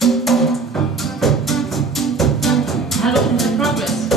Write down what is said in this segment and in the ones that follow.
Det här låter lite progress.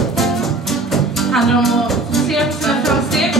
Det handlar om att fokusera på sina framsteg.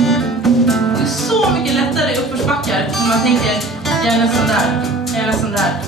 Det är så mycket lättare i uppförsbackar när man tänker jag är nästan där, jag är nästan där.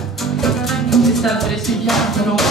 Istället för det är så jävla långt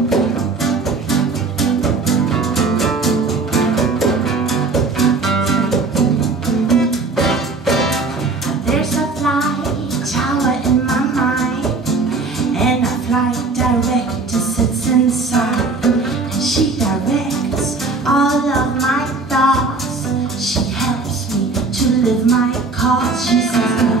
all of my thoughts. She helps me to live my cause. She says, "No,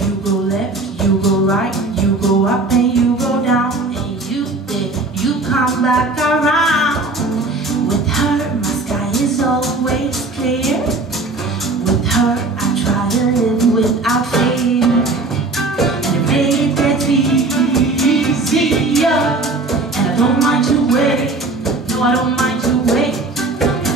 "You go left, you go right, you go up and you go down, and you did, you come back around."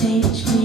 Take me.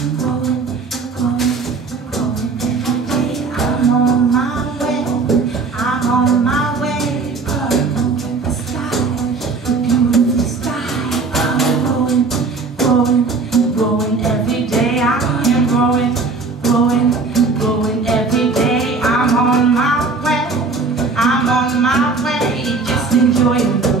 my way, just enjoying